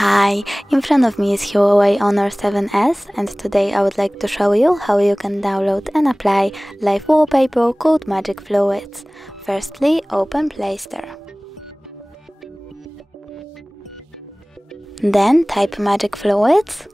Hi, in front of me is Huawei Honor 7S and today I would like to show you how you can download and apply live wallpaper called Magic Fluids. Firstly, open Play Store. Then type Magic Fluids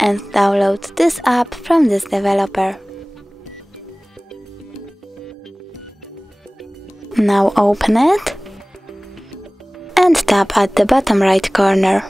and download this app from this developer. Now open it and tap at the bottom right corner.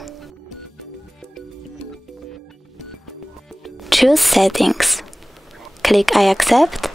Choose Settings. Click I accept.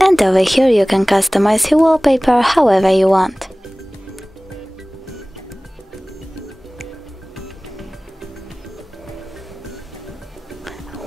And over here you can customize your wallpaper however you want.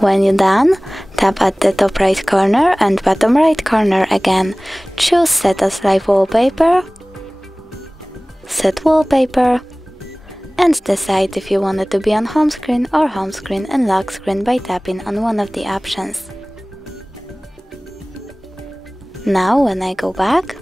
When you're done, tap at the top right corner and bottom right corner again. Choose Set as Live Wallpaper, Set Wallpaper, and decide if you want it to be on home screen or home screen and lock screen by tapping on one of the options. Now when I go back,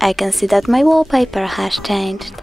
I can see that my wallpaper has changed.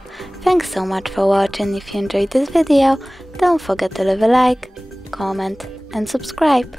Thanks so much for watching, if you enjoyed this video, don't forget to leave a like, comment and subscribe.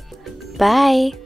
Bye!